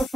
Por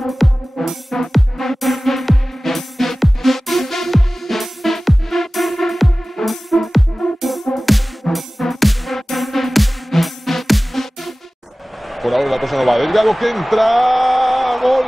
ahora la cosa no va. Delgado que entra. Gol.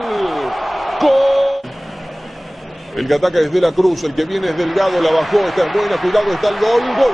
El que ataca es De la Cruz. El que viene es Delgado. La bajó. Está en buena. Cuidado. Está el gol. Gol.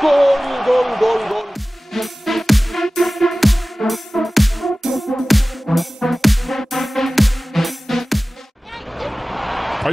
Gol. Gol. Gol. Gol.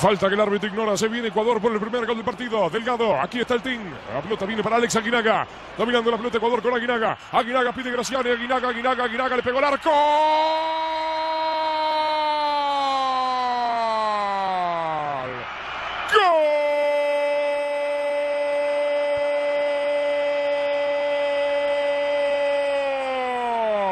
Falta que el árbitro ignora. Se viene Ecuador por el primer gol del partido. Delgado. Aquí está el team. La pelota viene para Alex Aguinaga. Dominando la pelota Ecuador con Aguinaga. Aguinaga pide Graciani. Aguinaga, Aguinaga, Aguinaga. Le pegó el arco.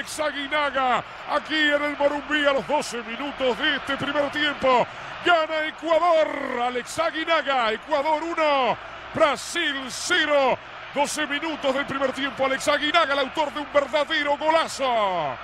Alex Aguinaga. Aquí en el Morumbí a los 12 minutos de este primer tiempo. Gana Ecuador. Alex Aguinaga. Ecuador 1. Brasil 0. 12 minutos del primer tiempo. Alex Aguinaga, el autor de un verdadero golazo.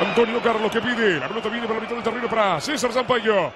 Antonio Carlos que pide. La pelota viene para la mitad del terreno para César Zampayo.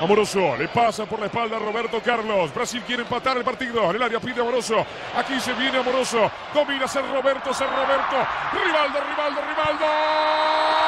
Amoroso, le pasa por la espalda a Roberto Carlos. Brasil quiere empatar el partido. En el área pide Amoroso. Aquí se viene Amoroso. Domina Ser Roberto, Ser Roberto. Rivaldo, Rivaldo, Rivaldo.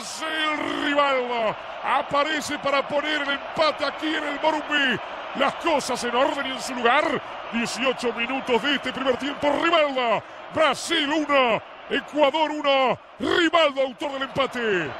De Brasil, Rivaldo. Aparece para poner el empate aquí en el Morumbí. Las cosas en orden y en su lugar. 18 minutos de este primer tiempo. Rivaldo. Brasil 1. Ecuador 1. Rivaldo, autor del empate.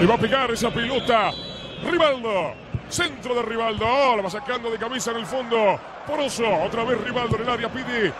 Y va a pegar esa pelota. Rivaldo. Centro de Rivaldo. Oh, la va sacando de cabeza en el fondo. Poroso. Otra vez Rivaldo en el área. Pide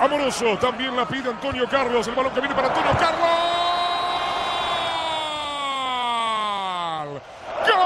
Amoroso. También la pide Antonio Carlos. El balón que viene para Antonio Carlos. ¡Gol!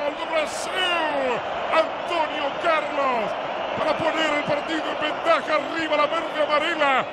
¡Gol de Brasil! Antonio Carlos para poner el partido en ventaja arriba la verde amarela.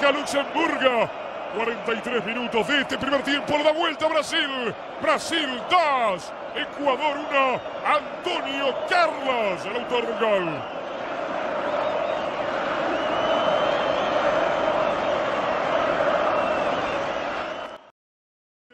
Festeja Luxemburgo. 43 minutos de este primer tiempo. Le da vuelta a Brasil. Brasil 2. Ecuador 1. Antonio Carlos, el autor del gol.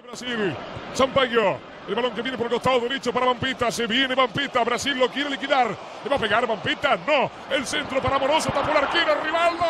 Brasil. Sampaio. El balón que viene por el costado derecho para Vampita. Se viene Vampita. Brasil lo quiere liquidar. ¿Le va a pegar Vampita? No. El centro para Amoroso. Tapó la arquero. Rivaldo.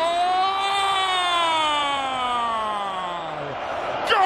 ¡Gol!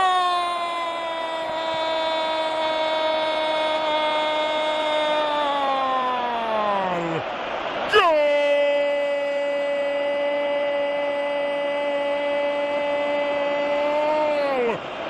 ¡Gol!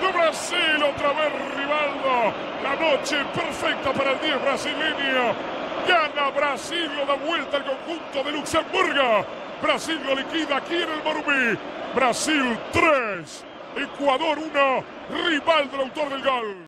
De Brasil otra vez Rivaldo. La noche perfecta para el 10 brasileño. Gana Brasil, lo da vuelta al conjunto de Luxemburgo. Brasil lo liquida aquí en el Morumbí. Brasil 3, Ecuador 1. Rivaldo, el autor del gol.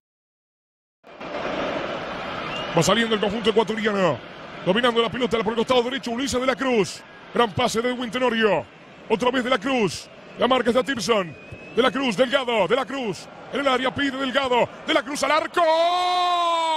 Va saliendo el conjunto ecuatoriano. Dominando la pelota por el costado derecho, Ulises de la Cruz. Gran pase de Edwin Tenorio. Otra vez de la Cruz. La marca está Tipson. De la Cruz, Delgado, de la Cruz. En el área pide Delgado. De la Cruz al arco.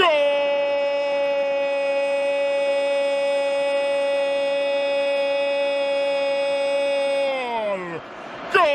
¡Gol! ¡Gol!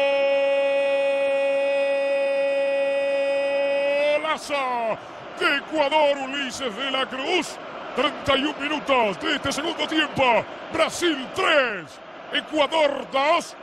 ¡Golazo! De Ecuador, Ulises de la Cruz. 31 minutos de este segundo tiempo. Brasil 3, Ecuador 2.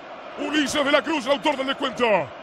Ulises de la Cruz, autor del descuento.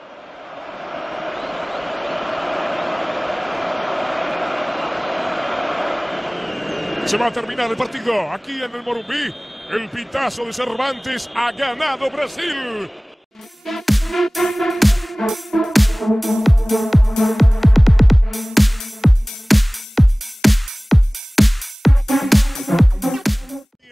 Se va a terminar el partido aquí en el Morumbí. El pitazo de Cervantes ha ganado Brasil.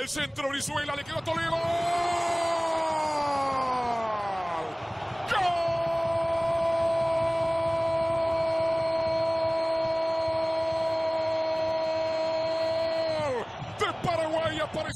El centro Brizuela le quedó Toledo.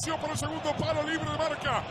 Por el segundo palo libre de marca.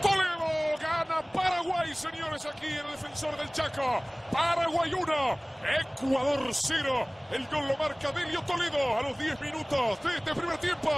Toledo gana Paraguay, señores, aquí el defensor del Chaco. Paraguay 1, Ecuador 0. El gol lo marca Delio Toledo a los 10 minutos de este primer tiempo.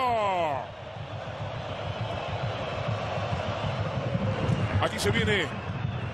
Aquí se viene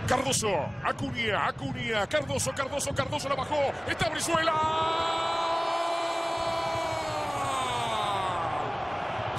Cardoso, Acuña, Acuña, Cardoso, Cardoso, Cardoso la bajó. Está Brizuela.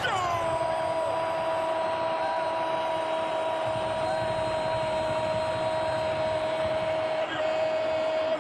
¡Gol!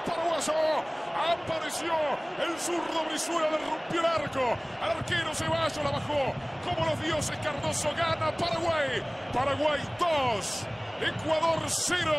Paraguayo. El zurdo Brizuela, le rompió el arco. Arquero Ceballos la bajó. Como los dioses, Cardoso gana Paraguay. Paraguay 2. Ecuador 0.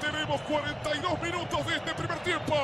Tenemos 42 minutos de este primer tiempo.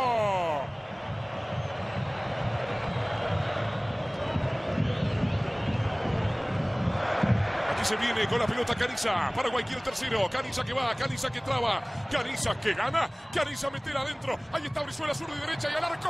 Se viene con la pelota Caniza. Paraguay quiere el tercero. Caniza que va, Caniza que traba. Caniza que gana. Caniza meter adentro. Ahí está Brizuela, sur y derecha y al arco.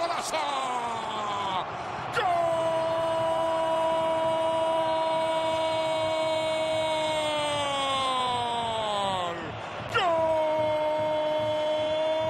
¡Golazo! ¡Gol!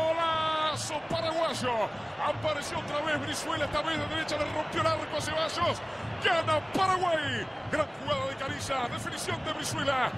¡Golazo paraguayo! Apareció otra vez Brizuela, esta vez de derecha le rompió el arco a Ceballos. Gana Paraguay. Gran jugada de Cariza. Definición de Brizuela.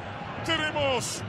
Tenemos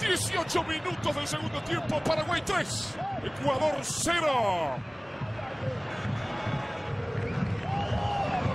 18 minutos del segundo tiempo. Paraguay 3. Ecuador 0.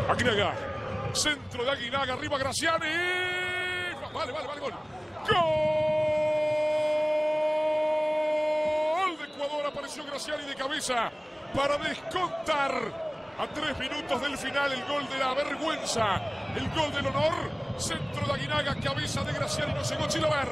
Aguinaga. Centro de Aguinaga. Arriba Graciani. Vale, vale, vale. Gol. Gol de Ecuador. Apareció Graciani de cabeza para descontar. A tres minutos del final, el gol de la vergüenza, el gol del honor. Centro de Aguinaga, cabeza de Graciani, no llegó Chilaver.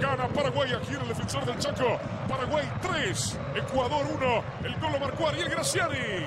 Gana Paraguay, aquí el defensor del Chaco. Paraguay 3, Ecuador 1. El gol lo marcó Ariel Graciani.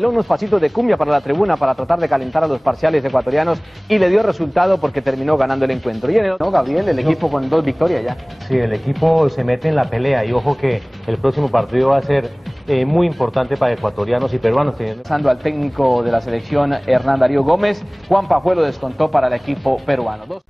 Bailó unos pasitos de cumbia para la tribuna para tratar de calentar a los parciales ecuatorianos y le dio resultado porque terminó ganando el encuentro. Y en el, ¿no, Gabriel, el equipo con dos victorias ya. Sí, el equipo se mete en la pelea y ojo que el próximo partido va a ser eh, muy importante para ecuatorianos y peruanos. Pasando al técnico de la selección Hernán Darío Gómez, Juan Pajuelo descontó para el equipo peruano. Dos-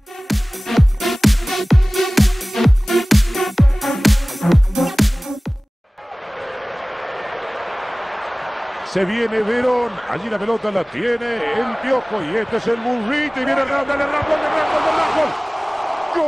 Se viene Verón. Allí la pelota la tiene el Piojo. Y este es el burrito. Y viene Hernán. Dale Hernán. Gol de Hernán. Gol de Hernán. Gol. ¡Gol!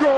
¡Gol!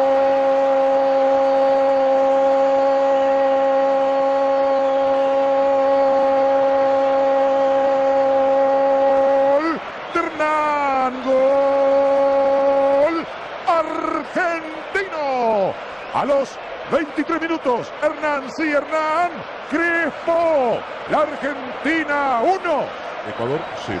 de Hernán. ¡Gol! Argentino. A los 23 minutos. Hernán, sí, Hernán. Crespo. La Argentina 1. Ecuador 0.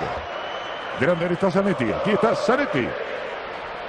Grande está Zanetti. Aquí está Zanetti.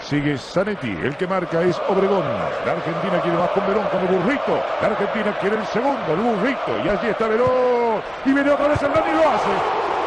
Sigue Zanetti. El que marca es Obregón. La Argentina quiere más con Verón, con el burrito. La Argentina quiere el segundo, el burrito. Y allí está Verón. Y viene otra vez Hernán y lo hace.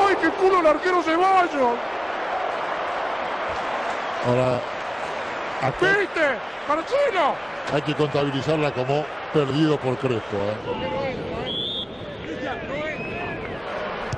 ¡Ay, qué culo el arquero Ceballos! Ahora acá ¿Viste? ¡Para Chino! hay que contabilizarla como perdido por Crespo. ¿eh?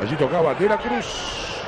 Allí tocaba De la Cruz.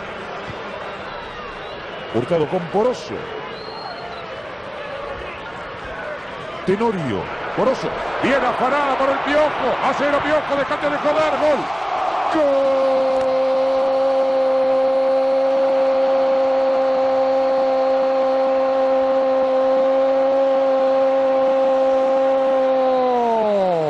Hurtado con Poroso. Tenorio. Poroso. Bien afanada por el Piojo. El Piojo. Dejate de joder. Gol.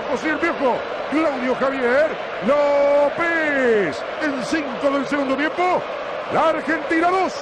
lejos y el viejo Claudio Javier López. 5 del segundo tiempo, la Argentina 2,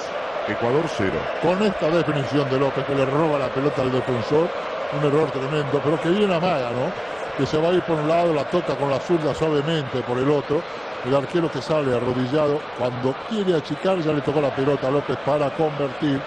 Ecuador 0. Con esta definición de López que le roba la pelota al defensor, un error tremendo, pero que viene Maga, ¿no? Que se va a ir por un lado, la toca con la zurda suavemente por el otro. El arquero que sale arrodillado, cuando quiere achicar, ya le tocó la pelota a López para convertir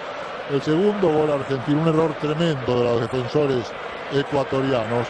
el segundo gol argentino. Un error tremendo de los defensores ecuatorianos.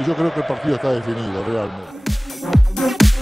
Y yo creo que el partido está definido realmente.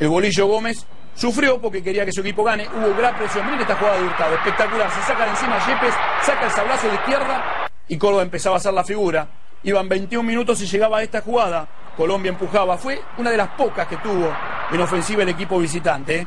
El bolillo Gómez sufrió porque quería que su equipo gane. Hubo gran presión. Miren esta jugada de Hurtado. Espectacular. Se saca de encima Yepes, saca el sablazo de izquierda y Córdoba empezaba a hacer la figura. Iban 21 minutos y llegaba a esta jugada. Colombia empujaba. Fue una de las pocas que tuvo en ofensiva el equipo visitante. ¿eh?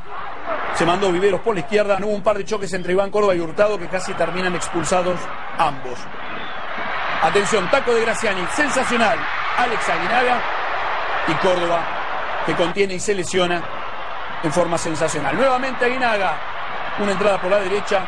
Se mandó Viveros por la izquierda. No hubo un par de choques entre Iván Córdoba y Hurtado que casi terminan expulsados ambos. Atención, taco de Graciani, sensacional. Alex Aguinaga y Córdoba que contiene y se lesiona en forma sensacional. Nuevamente Aguinaga, una entrada por la derecha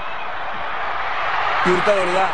y Hurtado le da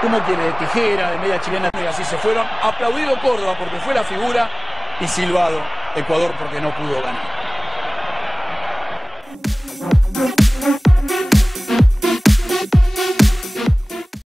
como quiere, de tijera, de media chilena, así se fueron. Aplaudido Córdoba porque fue la figura y silbado Ecuador porque no pudo ganar.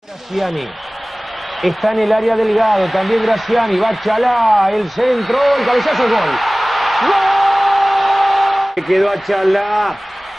Graciani. Está en el área delgado, también Graciani, va Chalá, el centro, el cabezazo, gol. ¡Gol! Quedó a Chalá.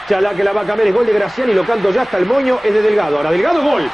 Chalá que la va a cambiar, es gol de Graciani, lo canto ya hasta el moño, es de Delgado. Ahora Delgado, gol.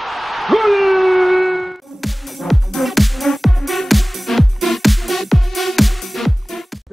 ¡Gol!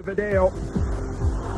Video.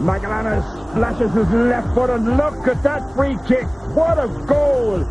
Magallanes splashes his left foot and look at that free kick. What a goal!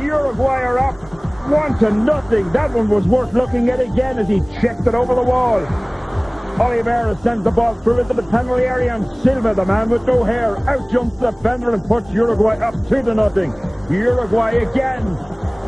Uruguay are up one to nothing. That one was worth looking at again as he checked it over the wall. Oliveira sends the ball through into the penalty area and Silva, the man with no hair, out jumps the defender and puts Uruguay up two to nothing. Uruguay again.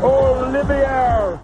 Olivier.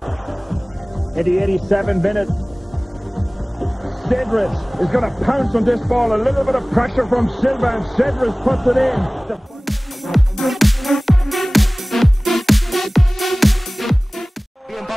In the 87 minutes, Cedrus is going to pounce on this ball. A little bit of pressure from Silva and Cedrus puts it in.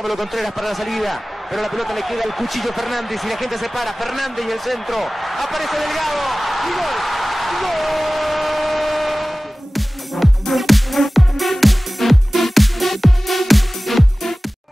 Pablo Contreras para la salida, pero la pelota le queda al cuchillo Fernández y la gente se para. Fernández y el centro. Aparece Delgado. Y gol.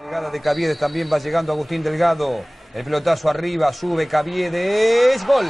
Llegada de Caviedes también va llegando Agustín Delgado. El pelotazo arriba, sube Caviedes. Gol.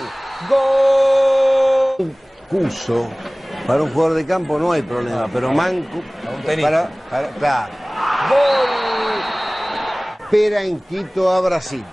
Gol. Cuso. Para un jugador de campo no hay problema, pero Manco. Para, para, claro. Gol. Espera en Quito a Brasil.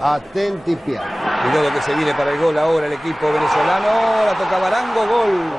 Atenti y pia. Miró lo que se viene para el gol ahora el equipo venezolano. La toca Barango, gol.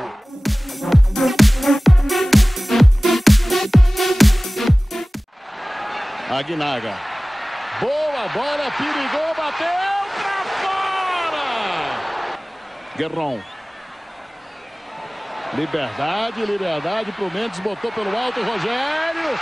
Aguinaga. Boa bola, perigou, bateu pra fora! Guerron. Liberdade, liberdade pro Mendes, botou pelo alto o Rogério.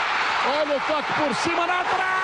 Olha o toque por cima na trave!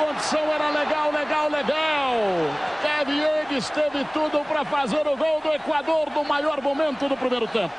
Condição era legal, legal, legal. Caviedes teve tudo para fazer o gol do Equador no maior momento do primeiro tempo.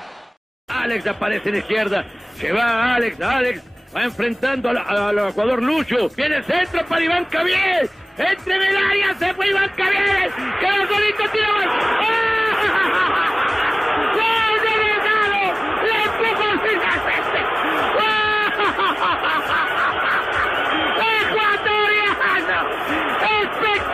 Alex aparece en izquierda. Se va Alex, Alex. Va enfrentando al, Ecuador Lucho. Viene centro para Iván Cavier. Entre en el se fue Iván Cavier. Quedó solito, tira gol.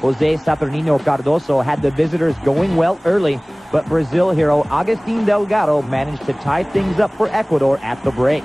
Jose Saturnino Cardoso had the visitors going well early, but Brazil hero Agustin Delgado managed to tie things up for Ecuador at the break.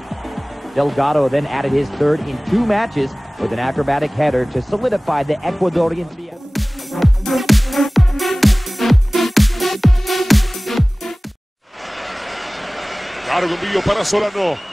Delgado then added his third in two matches with an acrobatic header to solidify the Ecuadorian. Largo envío para Solano.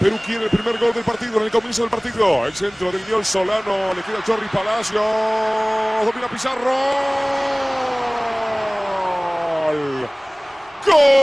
Perú quiere el primer gol del partido en el comienzo del partido. El centro de Guiol Solano. Le queda Chorri Palacio. Domina Pizarro. Gol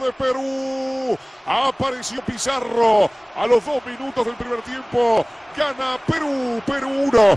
de Perú. Apareció Pizarro a los dos minutos del primer tiempo. Gana Perú, Perú 1,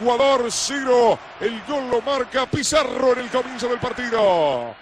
Ecuador 0. El gol lo marca Pizarro en el comienzo del partido.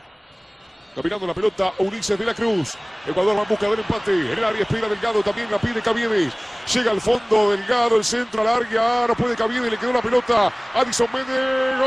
Dominando la pelota Ulises de la Cruz. Ecuador va en busca del empate. En el área espera Delgado. También la pide Caviedes. Llega al fondo Delgado. El centro al área. No puede Caviedes. Le quedó la pelota. Addison Méndez. Gol.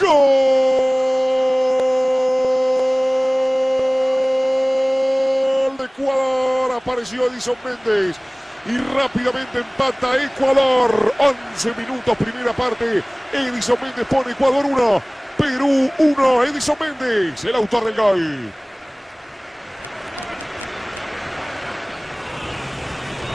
Gol de Ecuador. Apareció Edison Méndez. Y rápidamente empata Ecuador. 11 minutos, primera parte. Edison Méndez pone Ecuador 1. Perú 1. Edison Méndez, el autor del gol.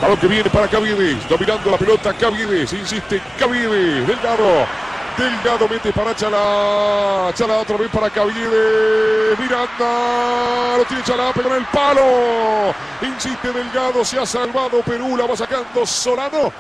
Balón que viene para Caviedes. Dominando la pelota Caviedes. Insiste Caviedes. Delgado. Delgado mete para Chalá. Chalá otra vez para Caviedes. Miranda. Lo tiene Chalá, pero en el palo. Insiste Delgado. Se ha salvado Perú. La va sacando Solano.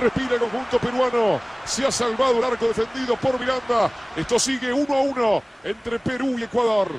Respira el conjunto peruano. Se ha salvado el arco defendido por Miranda. Esto sigue 1 a 1 entre Perú y Ecuador.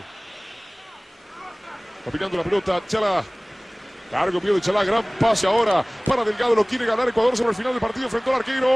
Dominando la pelota, Chalá. Largo pie de Chalá, gran pase ahora para Delgado, lo quiere ganar Ecuador sobre el final del partido frente al arquero.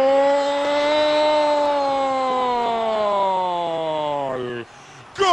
¡Gol! ¡Gol!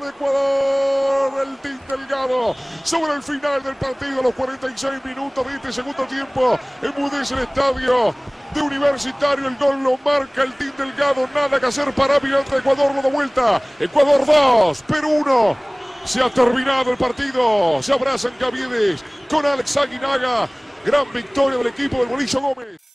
de Ecuador, el Team Delgado sobre el final del partido, a los 46 minutos de este segundo tiempo. Enmudece el estadio de Universitario. El gol lo marca el Team Delgado. Nada que hacer para Miranda. Ecuador lo da vuelta. Ecuador 2, Perú 1. Se ha terminado el partido. Se abrazan Caviedes con Alex Aguinaga. Gran victoria del equipo del Bolillo Gómez.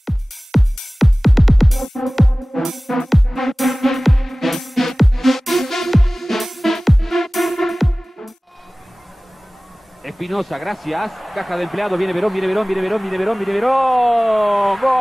Espinosa, gracias. Caja de empleado, viene Verón, viene Verón, viene Verón, viene Verón, viene Verón. ¡Gol!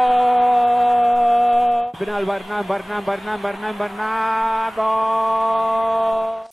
Penal, Barnán, Barnán, Barnán, Barnán, Barnán. ¡Gol!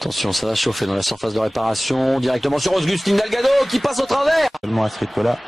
Attention, ça va chauffer dans la surface de réparation. Directement sur Augustin Delgado qui passe au travers. Seulement à ce rythme-là.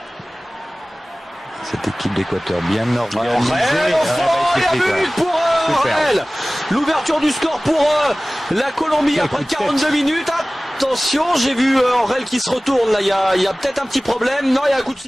Cette équipe d'Équateur bien organisée. Ah, enfin, il but pour euh. L'ouverture du score pour euh, la Colombie après coup de tête. 42 minutes. Attention, j'ai vu euh, Aurel qui se retourne là. Il y a, il y a peut-être un petit problème. Non, il y a un coup de.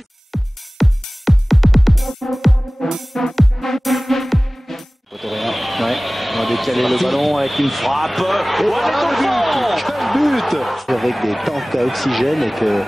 Ouais, on va décaler le ballon avec une frappe. Quel but Avec des tanks à oxygène et que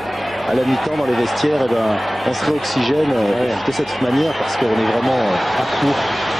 à la mi-temps dans les vestiaires, eh ben, on se réoxygène euh, de cette manière parce qu'on est vraiment euh, à court.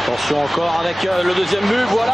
Attention encore avec euh, le deuxième but. Voilà.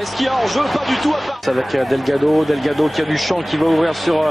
Est-ce qu'il y a en jeu Pas du tout. à part- Avec Delgado, Delgado qui a du champ qui va ouvrir sur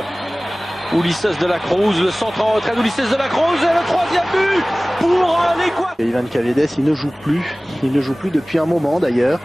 Ulisses de la Cruz, le centre en retrait d'Ulisses de la Cruz et le troisième but pour l'Équateur. Et Ivan Caviedes, il ne joue plus. Il ne joue plus depuis un moment d'ailleurs.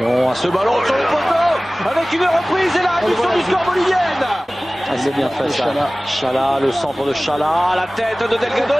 Attention à ce ballon sur le poteau avec une reprise et la réduction du score bolivienne. Ah, c'est bien fait ça. Chala, le centre de Chala, la tête de Delgado.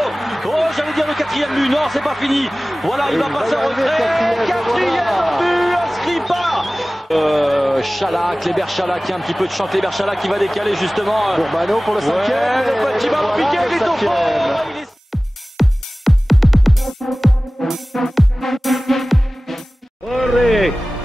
Oh, j'allais dire le quatrième but. Non, c'est pas fini. Voilà, il va passer arriver, retrait. quatrième, but, inscrit pas. Euh, Chala, Kléber Chala qui a un petit peu de champ. Kléber Chala qui va décaler justement. euh, Urbano pour le Ouais, cinquième. le petit et ballon piqué, il est au fond.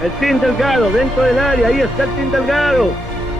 El Team Delgado dentro del área. Ahí está el Team Delgado.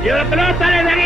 Lleva la pelota desde Guinea.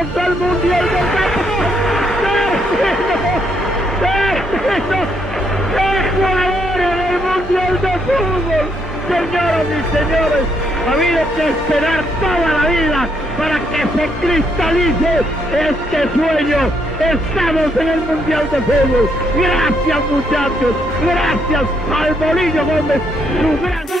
Señoras y señores, ha habido que esperar toda la vida para que se cristalice este sueño. Estamos en el Mundial de Fútbol. Gracias muchachos, gracias al Bolillo Gómez, su gran...